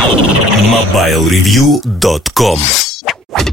MobileReview.com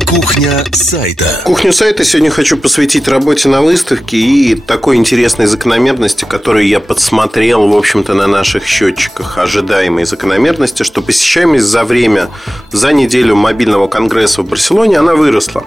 Кухня сайта. Кухню сайта сегодня хочу посвятить работе на выставке и такой интересной закономерности, которую я подсмотрел, в общем-то, на наших счетчиках. Ожидаемой закономерности, что посещаемость за время, за неделю мобильного конгресса в Барселоне, она выросла.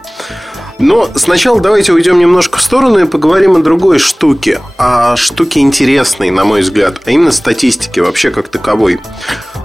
Но сначала давайте уйдем немножко в сторону и поговорим о другой штуке. О штуке интересной, на мой взгляд, а именно статистике вообще как таковой.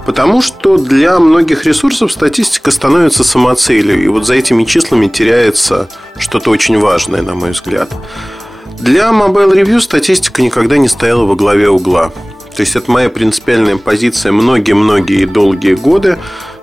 Потому что для многих ресурсов статистика становится самоцелью. И вот за этими числами теряется что-то очень важное, на мой взгляд. Для Mobile Review статистика никогда не стояла во главе угла. То есть это моя принципиальная позиция многие-многие долгие годы,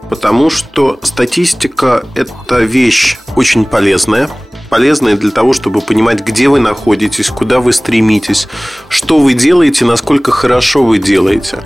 потому что статистика – это вещь очень полезная, полезное для того, чтобы понимать, где вы находитесь, куда вы стремитесь, что вы делаете, насколько хорошо вы делаете.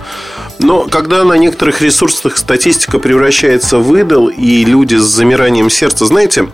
Но когда на некоторых ресурсах статистика превращается в идол, и люди с замиранием сердца, знаете,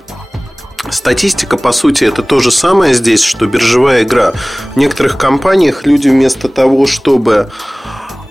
Статистика, по сути, это то же самое здесь, что биржевая игра. В некоторых компаниях люди вместо того, чтобы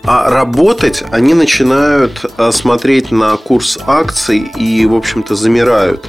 а работать, они начинают а, смотреть на курс акций и, в общем-то, замирают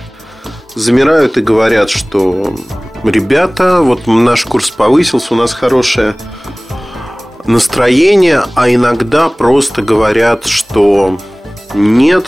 замирают и говорят, что ребята, вот наш курс повысился, у нас хорошее настроение, а иногда просто говорят, что нет,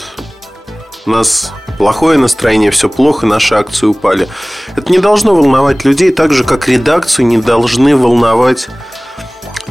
у нас плохое настроение, все плохо, наши акции упали. Это не должно волновать людей, так же, как редакцию не должны волновать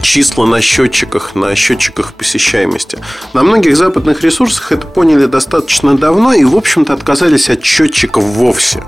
числа на счетчиках, на счетчиках посещаемости. На многих западных ресурсах это поняли достаточно давно и, в общем-то, отказались от счетчиков вовсе.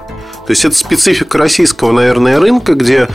То есть это специфика российского, наверное, рынка, где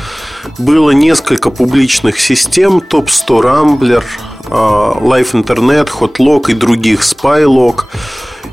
было несколько публичных систем, Топ-100 Rambler, а, Life Internet, Hotlog и других, Spylog,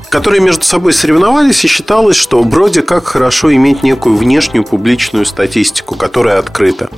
которые между собой соревновались и считалось, что вроде как хорошо иметь некую внешнюю публичную статистику, которая открыта.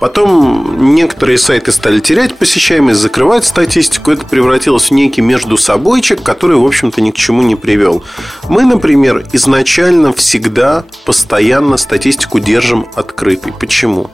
Потом некоторые сайты стали терять посещаемость, закрывать статистику. Это превратилось в некий между собойчик, который, в общем-то, ни к чему не привел. Мы, например, изначально всегда постоянно статистику держим открытой. Почему?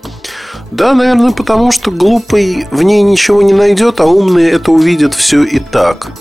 Да, наверное, потому что глупый в ней ничего не найдет, а умный это увидит все и так.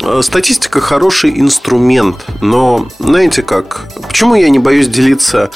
Э, статистика хороший инструмент, но знаете как? Почему я не боюсь делиться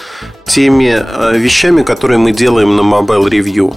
теми э, вещами, которые мы делаем на Mobile Review?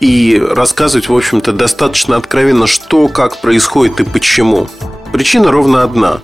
И рассказывать, в общем-то, достаточно откровенно, что, как происходит и почему. Причина ровно одна.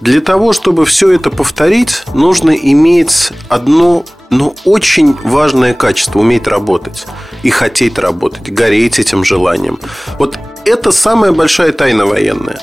Для того, чтобы все это повторить, нужно иметь одно, но очень важное качество – уметь работать и хотеть работать, гореть этим желанием. Вот это самая большая тайна военная.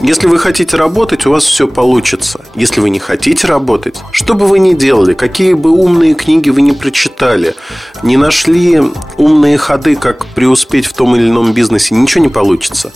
Если вы хотите работать, у вас все получится. Если вы не хотите работать, что бы вы ни делали, какие бы умные книги вы не прочитали, не нашли умные ходы, как преуспеть в том или ином бизнесе, ничего не получится.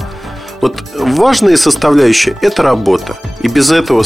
Вот важная составляющая – это работа. И без, этого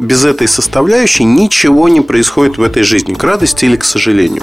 без этой составляющей ничего не происходит в этой жизни, к радости или к сожалению.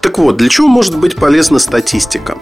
Так вот, для чего может быть полезна статистика?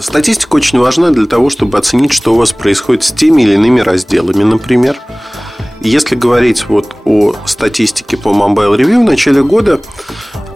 Статистика очень важна для того, чтобы оценить, что у вас происходит с теми или иными разделами, например. Если говорить вот о статистике по Mobile Review в начале года,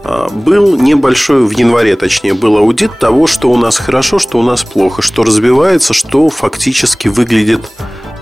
а, был небольшой, в январе точнее, был аудит того, что у нас хорошо, что у нас плохо, что развивается, что фактически выглядит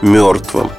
мертвым.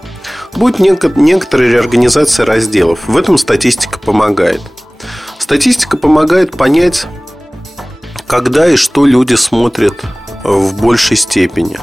Будет некоторая реорганизация разделов. В этом статистика помогает. Статистика помогает понять, когда и что люди смотрят в большей степени.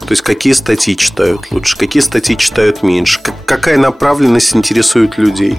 То есть, какие статьи читают лучше, какие статьи читают меньше, какая направленность интересует людей.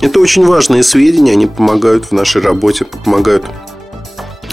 Это очень важные сведения, они помогают в нашей работе, помогают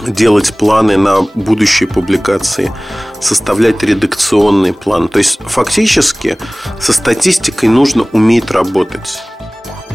делать планы на будущие публикации, составлять редакционный план. То есть, фактически, со статистикой нужно уметь работать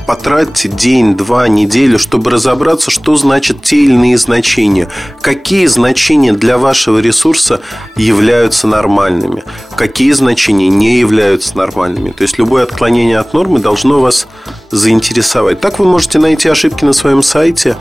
потратьте день, два, неделю, чтобы разобраться, что значат те или иные значения. Какие значения для вашего ресурса являются нормальными. Какие значения не являются нормальными. То есть, любое отклонение от нормы должно вас заинтересовать. Так вы можете найти ошибки на своем сайте,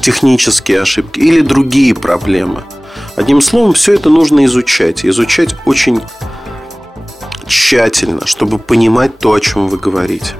технические ошибки или другие проблемы. Одним словом, все это нужно изучать. Изучать очень тщательно, чтобы понимать то, о чем вы говорите.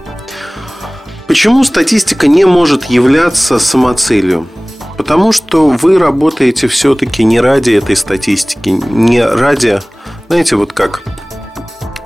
Почему статистика не может являться самоцелью? Потому что вы работаете все-таки не ради этой статистики, не ради Знаете, вот как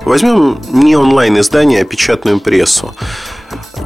Возьмем не онлайн-издание, а печатную прессу.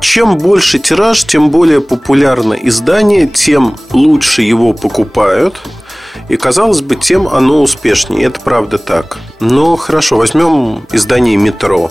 Чем больше тираж, тем более популярно издание, тем лучше его покупают. И, казалось бы, тем оно успешнее. Это правда так. Но хорошо, возьмем издание «Метро».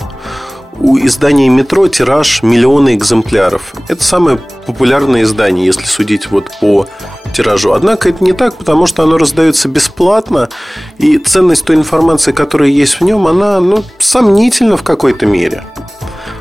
У издания «Метро» тираж миллионы экземпляров. Это самое популярное издание, если судить вот по тиражу. Однако это не так, потому что оно раздается бесплатно, и ценность той информации, которая есть в нем, она ну, сомнительна в какой-то мере.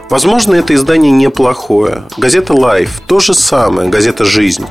Возможно, это издание неплохое. Газета Life то же самое, газета Жизнь.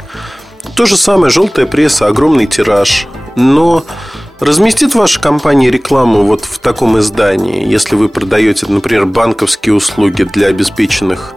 То же самое, желтая пресса, огромный тираж. Но разместит ваша компания рекламу вот в таком издании, если вы продаете, например, банковские услуги для обеспеченных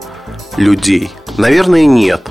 людей? Наверное, нет.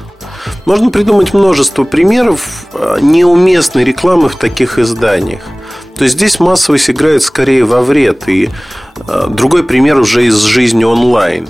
Можно придумать множество примеров э, неуместной рекламы в таких изданиях. То есть здесь массовость играет скорее во вред. И э, другой пример уже из жизни онлайн.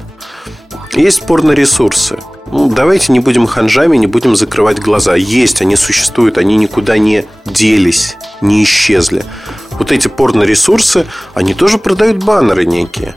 Есть порно-ресурсы. Ну, давайте не будем ханжами, не будем закрывать глаза. Есть, они существуют, они никуда не делись, не исчезли. Вот эти порно-ресурсы, они тоже продают баннеры некие.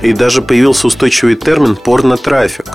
И даже появился устойчивый термин порно-трафик.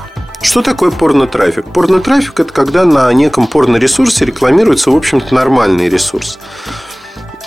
Что такое порнотрафик? Порнотрафик – это когда на неком порно-ресурсе рекламируется, в общем-то, нормальный ресурс.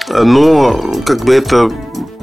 Но как бы это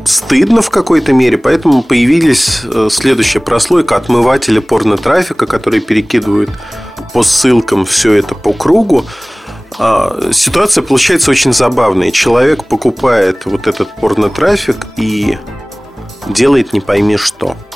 стыдно в какой-то мере, поэтому появились э, следующая прослойка отмыватели порнотрафика, которые перекидывают по ссылкам все это по кругу. А, ситуация получается очень забавная. Человек покупает вот этот порнотрафик и делает не пойми что –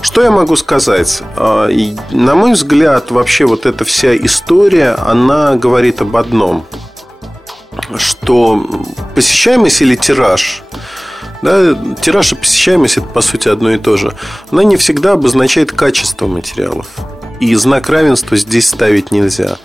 что я могу сказать? А, на мой взгляд, вообще вот эта вся история, она говорит об одном. Что посещаемость или тираж да, тираж и посещаемость это по сути одно и то же. Она не всегда обозначает качество материалов. И знак равенства здесь ставить нельзя.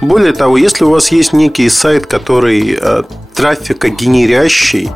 Более того, если у вас есть некий сайт, который э, трафикогенерящий,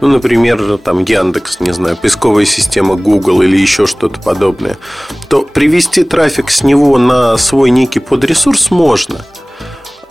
ну, например, там Яндекс, не знаю, поисковая система Google или еще что-то подобное, то привести трафик с него на свой некий подресурс можно.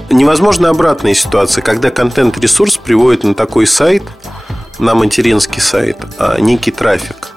Невозможна обратная ситуация, когда контент-ресурс приводит на такой сайт, на материнский сайт, а некий трафик.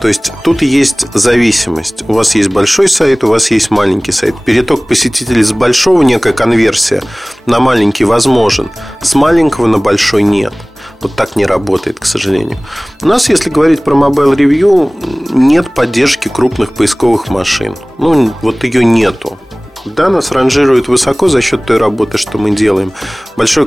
То есть тут есть зависимость. У вас есть большой сайт, у вас есть маленький сайт. Переток посетителей с большого, некая конверсия на маленький возможен. С маленького на большой нет. Вот так не работает, к сожалению. У нас, если говорить про Mobile Review, нет поддержки крупных поисковых машин. Ну, вот ее нету. Да, нас ранжируют высоко за счет той работы, что мы делаем. Большое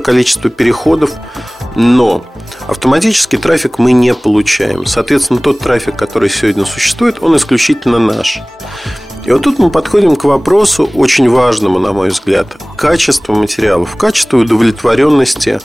количество переходов, но автоматический трафик мы не получаем. Соответственно, тот трафик, который сегодня существует, он исключительно наш. И вот тут мы подходим к вопросу очень важному, на мой взгляд, качества материалов, качества удовлетворенности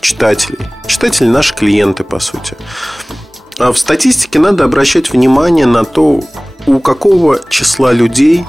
читателей. Читатели наши клиенты, по сути. А в статистике надо обращать внимание на то, у какого числа людей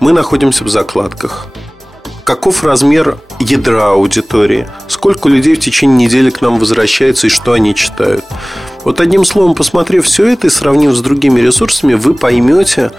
мы находимся в закладках. Каков размер ядра аудитории? Сколько людей в течение недели к нам возвращается и что они читают? Вот одним словом, посмотрев все это и сравнив с другими ресурсами, вы поймете,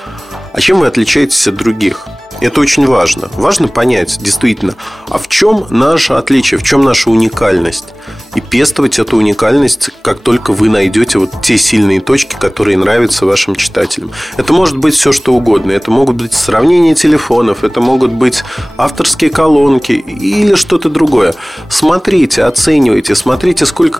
а чем вы отличаетесь от других – это очень важно. Важно понять, действительно, а в чем наше отличие, в чем наша уникальность. И пестовать эту уникальность, как только вы найдете вот те сильные точки, которые нравятся вашим читателям. Это может быть все, что угодно. Это могут быть сравнения телефонов, это могут быть авторские колонки или что-то другое. Смотрите, оценивайте, смотрите, сколько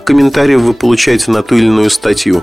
комментариев вы получаете на ту или иную статью.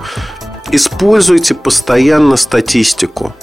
Используйте постоянно статистику.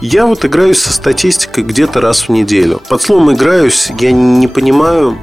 Я вот играюсь со статистикой где-то раз в неделю. Под словом «играюсь» я не понимаю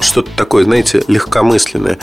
что-то такое, знаете, легкомысленное.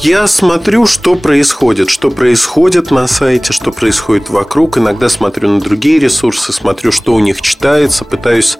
Я смотрю, что происходит, что происходит на сайте, что происходит вокруг. Иногда смотрю на другие ресурсы, смотрю, что у них читается, пытаюсь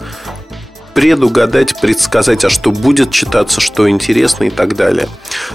предугадать, предсказать, а что будет читаться, что интересно и так далее.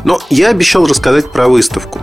Но я обещал рассказать про выставку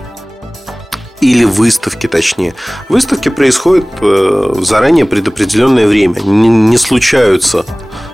или выставки, точнее. Выставки происходят э, в заранее предопределенное время. Не случаются,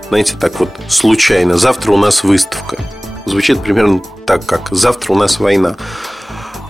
знаете, так вот случайно. Завтра у нас выставка. Звучит примерно так, как завтра у нас война.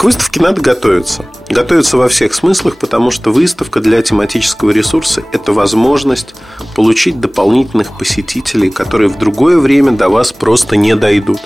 К выставке надо готовиться. Готовиться во всех смыслах, потому что выставка для тематического ресурса – это возможность получить дополнительных посетителей, которые в другое время до вас просто не дойдут.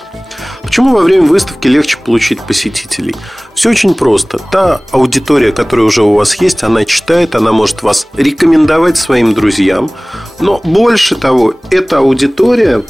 Почему во время выставки легче получить посетителей? Все очень просто. Та аудитория, которая уже у вас есть, она читает, она может вас рекомендовать своим друзьям. Но больше того, эта аудитория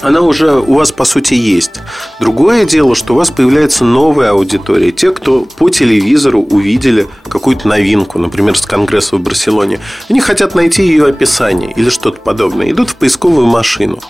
она уже у вас, по сути, есть. Другое дело, что у вас появляется новая аудитория. Те, кто по телевизору увидели какую-то новинку, например, с конгресса в Барселоне. Они хотят найти ее описание или что-то подобное. Идут в поисковую машину.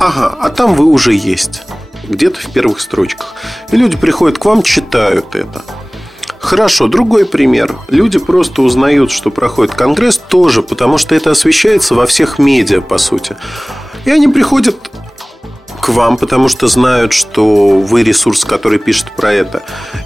Ага, а там вы уже есть. Где-то в первых строчках. И люди приходят к вам, читают это. Хорошо, другой пример. Люди просто узнают, что проходит конгресс тоже, потому что это освещается во всех медиа, по сути. И они приходят к вам, потому что знают, что вы ресурс, который пишет про это,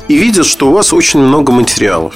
и видят, что у вас очень много материалов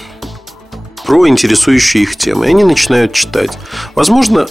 про интересующие их темы. И они начинают читать. Возможно,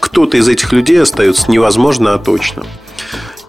кто-то из этих людей остается невозможно, а точно.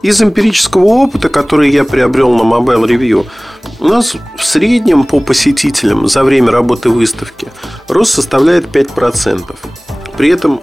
Из эмпирического опыта, который я приобрел на Mobile Review, у нас в среднем по посетителям за время работы выставки рост составляет 5%. При этом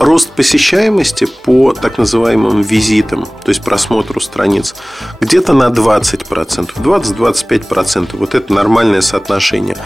рост посещаемости по так называемым визитам, то есть просмотру страниц, где-то на 20%, 20-25%. Вот это нормальное соотношение.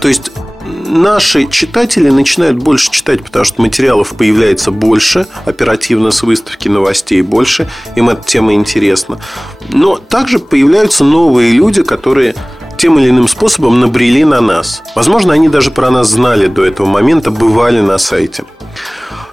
То есть наши читатели начинают больше читать, потому что материалов появляется больше, оперативно с выставки новостей больше, им эта тема интересна. Но также появляются новые люди, которые тем или иным способом набрели на нас. Возможно, они даже про нас знали до этого момента, бывали на сайте.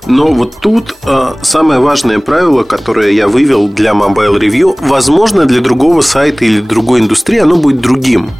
Но вот тут э, самое важное правило, которое я вывел для Mobile Review, возможно, для другого сайта или другой индустрии оно будет другим.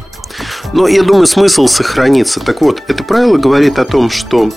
Но я думаю, смысл сохранится. Так вот, это правило говорит о том, что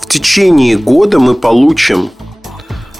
в течение года мы получим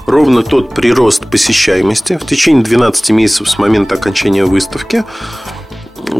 ровно тот прирост посещаемости в течение 12 месяцев с момента окончания выставки,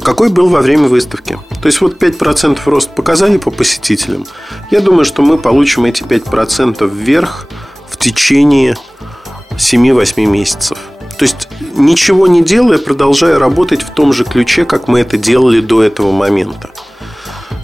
какой был во время выставки. То есть вот 5% рост показали по посетителям. Я думаю, что мы получим эти 5% вверх в течение 7-8 месяцев. То есть ничего не делая, продолжая работать в том же ключе, как мы это делали до этого момента.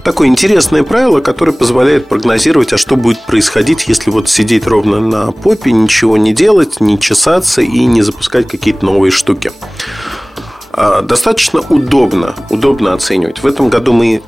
Такое интересное правило, которое позволяет прогнозировать, а что будет происходить, если вот сидеть ровно на попе, ничего не делать, не чесаться и не запускать какие-то новые штуки. А, достаточно удобно, удобно оценивать. В этом году мы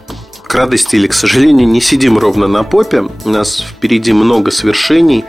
к радости или к сожалению не сидим ровно на попе. У нас впереди много свершений.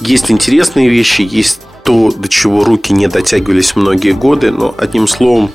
Есть интересные вещи, есть то, до чего руки не дотягивались многие годы, но одним словом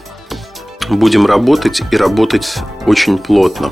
будем работать и работать очень плотно.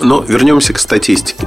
Но вернемся к статистике.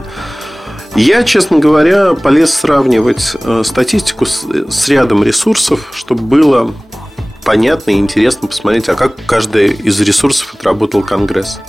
Я, честно говоря, полез сравнивать э, статистику с, с рядом ресурсов, чтобы было понятно и интересно посмотреть, а как каждый из ресурсов отработал Конгресс.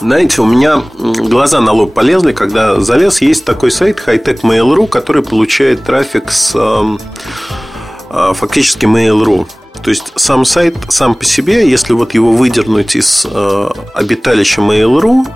Знаете, у меня глаза на лоб полезли, когда залез. Есть такой сайт Hightech Mail.ru, который получает трафик с э, фактически Mail.ru. То есть сам сайт сам по себе, если вот его выдернуть из э, обиталища Mail.ru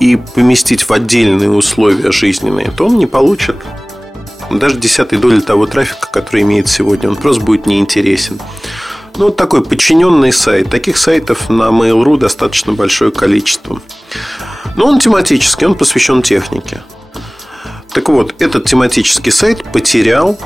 и поместить в отдельные условия жизненные, то он не получит даже десятой доли того трафика, который имеет сегодня. Он просто будет неинтересен. Ну, вот такой подчиненный сайт. Таких сайтов на Mail.ru достаточно большое количество. Но он тематический, он посвящен технике. Так вот, этот тематический сайт потерял,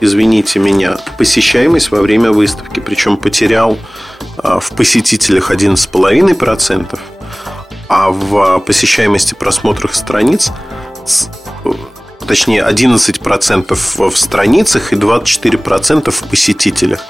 извините меня, посещаемость во время выставки. Причем потерял а, в посетителях 11,5%, а в посещаемости просмотрах страниц точнее 11% в страницах и 24% в посетителях.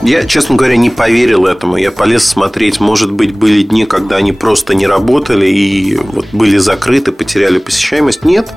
Я, честно говоря, не поверил этому. Я полез смотреть. Может быть, были дни, когда они просто не работали и вот были закрыты, потеряли посещаемость. Нет,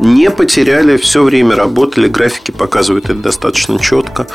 не потеряли, все время работали. Графики показывают это достаточно четко.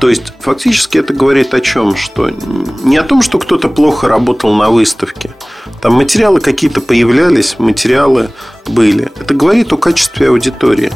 То есть, фактически это говорит о чем? Что не о том, что кто-то плохо работал на выставке. Там материалы какие-то появлялись, материалы были. Это говорит о качестве аудитории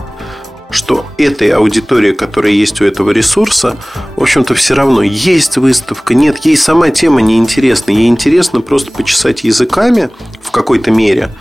что этой аудитории, которая есть у этого ресурса, в общем-то, все равно есть выставка, нет, ей сама тема не интересна. Ей интересно просто почесать языками в какой-то мере.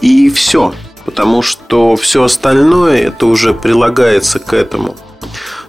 И все. Потому что все остальное это уже прилагается к этому.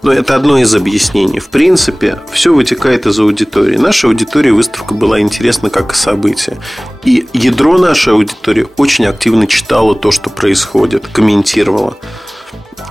Но это одно из объяснений. В принципе, все вытекает из аудитории. Наша аудитория выставка была интересна как событие. И ядро нашей аудитории очень активно читало то, что происходит, комментировало.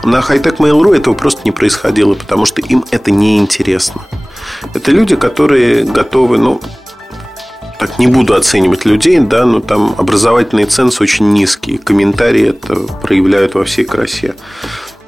На Hightech Mail.ru этого просто не происходило, потому что им это не интересно. Это люди, которые готовы, ну, так не буду оценивать людей, да, но там образовательные цензы очень низкие. Комментарии это проявляют во всей красе.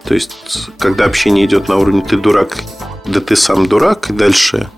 То есть, когда общение идет на уровне «ты дурак», да ты сам дурак, и дальше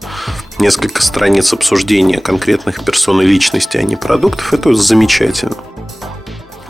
несколько страниц обсуждения конкретных персон и личностей, а не продуктов, это замечательно.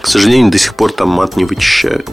К сожалению, до сих пор там мат не вычищают.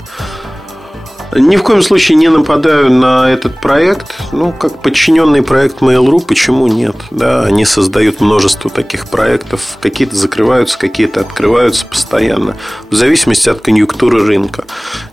Ни в коем случае не нападаю на этот проект. Ну, как подчиненный проект Mail.ru, почему нет? Да, они создают множество таких проектов. Какие-то закрываются, какие-то открываются постоянно. В зависимости от конъюнктуры рынка.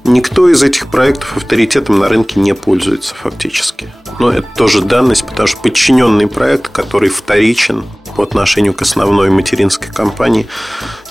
Никто из этих проектов авторитетом на рынке не пользуется фактически. Но это тоже данность, потому что подчиненный проект, который вторичен по отношению к основной материнской компании,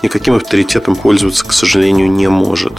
никаким авторитетом пользоваться, к сожалению, не может.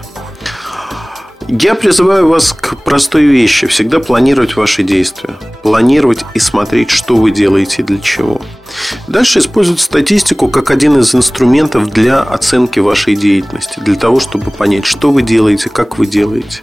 Я призываю вас к простой вещи. Всегда планировать ваши действия. Планировать и смотреть, что вы делаете и для чего. Дальше использовать статистику как один из инструментов для оценки вашей деятельности. Для того, чтобы понять, что вы делаете, как вы делаете,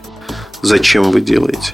зачем вы делаете.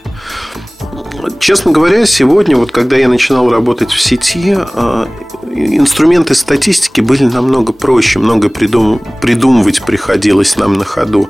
Честно говоря, сегодня, вот когда я начинал работать в сети, а, инструменты статистики были намного проще, много придум, придумывать приходилось нам на ходу.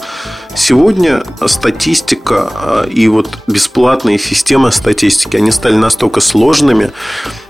Сегодня статистика а, и вот бесплатные системы статистики, они стали настолько сложными,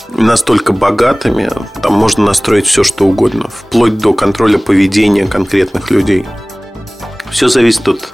настолько богатыми, там можно настроить все, что угодно, вплоть до контроля поведения конкретных людей. Все зависит от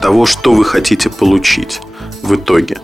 того, что вы хотите получить в итоге.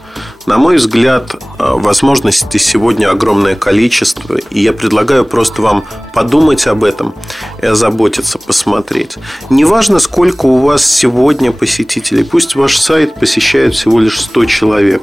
На мой взгляд, э, возможностей сегодня огромное количество, и я предлагаю просто вам подумать об этом и озаботиться, посмотреть. Неважно, сколько у вас сегодня посетителей, пусть ваш сайт посещает всего лишь 100 человек.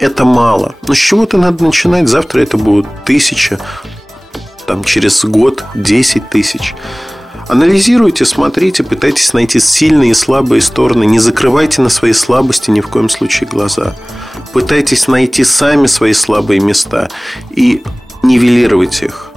Это мало. Но с чего-то надо начинать. Завтра это будут тысяча, там через год 10 тысяч. Анализируйте, смотрите, пытайтесь найти сильные и слабые стороны. Не закрывайте на свои слабости ни в коем случае глаза. Пытайтесь найти сами свои слабые места и нивелировать их.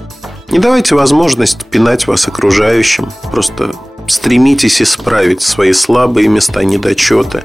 Не давайте возможность пинать вас окружающим. Просто стремитесь исправить свои слабые места, недочеты.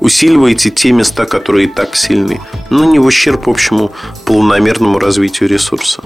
Усиливайте те места, которые и так сильны, но не в ущерб общему полномерному развитию ресурса.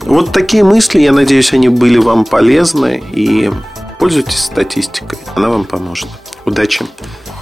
Вот такие мысли, я надеюсь, они были вам полезны. И пользуйтесь статистикой. Она вам поможет. Удачи!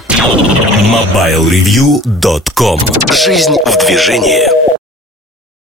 MobileReview.com Жизнь в движении